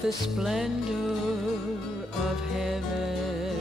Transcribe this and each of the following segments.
the splendor of heaven,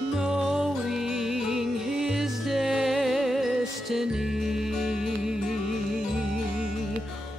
knowing his destiny.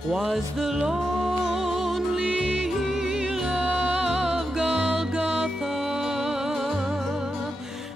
Was the lonely hill of Golgotha,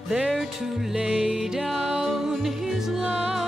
there to lay down his life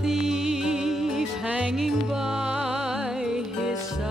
thief hanging by his side.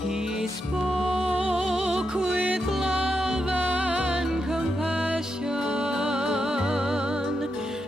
He spoke with love and compassion.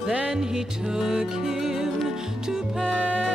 Then he took him to paradise.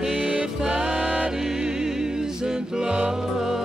If that isn't love,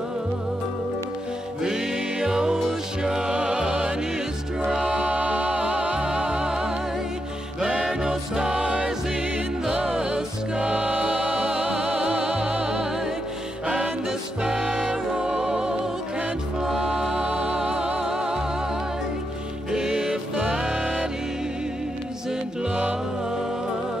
isn't love,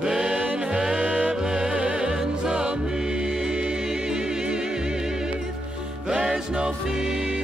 then heaven's a myth. There's no fear.